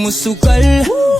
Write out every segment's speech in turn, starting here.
Andam kumusukal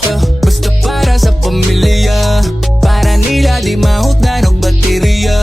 yeah, Basta para sa pamilya. Para nila di mahutdan og baterya.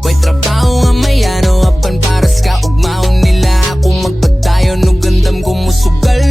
Way trabaho nga may ano Apan para sa kaugmaon nila. Ako magpadayon og andam kumusugal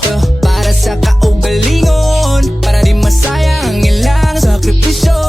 yeah, Para sa kaugalingon. Para di masayang ang ilang sakripisyo.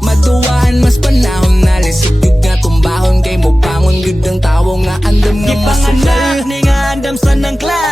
Maduwaan mas panahon na lisod yun nga tumbahon Kay mo bangon. Yun ang tawo nga andam nga masugal Gipanganak ni nga andam sa ng klaseng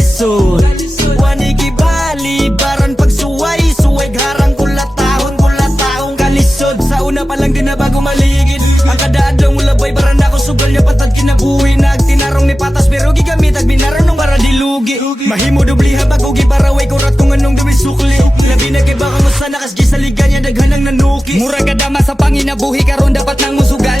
Kalisod Wani gibali baran pagsuway Suway harang kulatahon kulatahon kalisod. Sa una pa lang din na bago maligid. Ang kadaadlaw mula bay baran ako sugal niya patad kinabuhi. Nagtinarong ni patas pero gigamit ag binaron nung para dilugi Mahimo dubli habag o gibaraway kurat kung anong dumi sukli Labi na kay baka mo sa nakas gisaligan niya daghanang nanuki Mura ka dama sa panginabuhi karon dapat nang musugal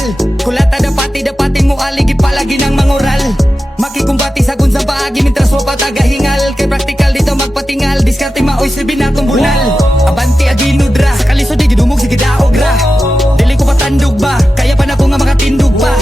Kulata dapati dapati mo aligi palagi ng mangural Makikumbati sa gunsang paagi Mintras mo patagahingal Kay praktikal dito magpatingal. Diskarte maoy silbi na bunal Abanti aginudra Sa kalisod di gidumog sige daog ra. Dili ko patandog ba? Kaya pa na ko nga makatindog pa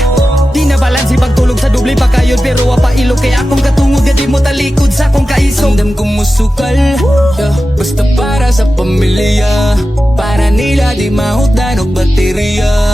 Di na balansi pagtulog sa dubli pa kayo Pero wapa ilog Kaya akong katungod Di mo talikod sa akong kaisog Andam kumusukal yeah, Basta para sa pamilya. Para nila di mahutdan og baterya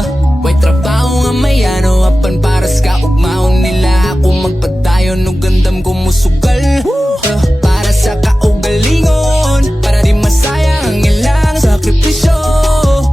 magpadayon og andam kumusugal yeah, Para sa kaugalingon Para di masayang ang ilang sakripisyo.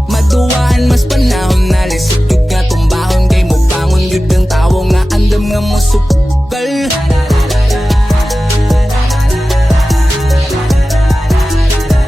Maduwaan mas panahon na lisod yun nga tumbahon Kay mo bangon yun ang tawo nga andam nga musukal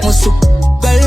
musukal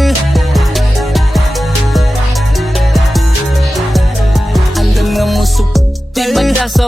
Andam nga musukal Di sa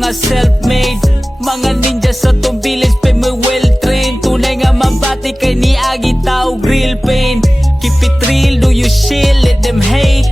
mga self-made Mga ninja sa tong village pe may well trained. Tunay nga mabati kay ni Agi tao grill pain. Keep it real, do you shit, let them hate.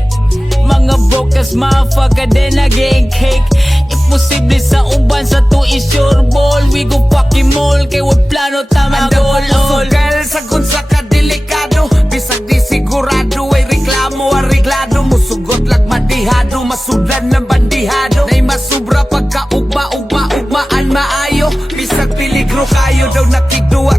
Mga brokas motherfucker then again cake. Imposible sa uban sa to is your ball. We go fucking mall kay wag plano tama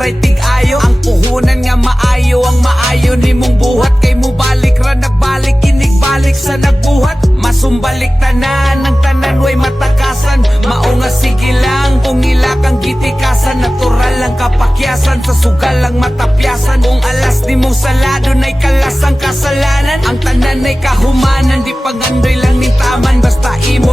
Sigira na rating ayo Ang puhunan nga maayo Ang maayo ni mong buhat. Kay mo balik ra nagbalik Inigbalik sa nagbuhat. Masumbalik tanan Ang tanan way matakasan. Mao nga sige lang Kung ila kang gitikasan. Natural lang kapakyasan Sa sugal lang matapyasan. Kung alas di mong salado Nay kalas ang kasalanan. Ang tanan ay kahumanan Di pangandoy lang ni taman. Basta imo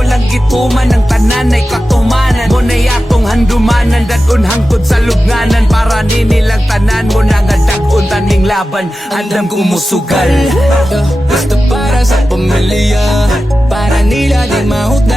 lang gituman Ang tanan ay katumanan. Mo na atong handumanan Dadun hangtod sa lugnanan Para ninilang tanan mo na nga dagon taning laban. Andam kumusugal Basta para sa pamilya. Para nila di mahutdan ang baterya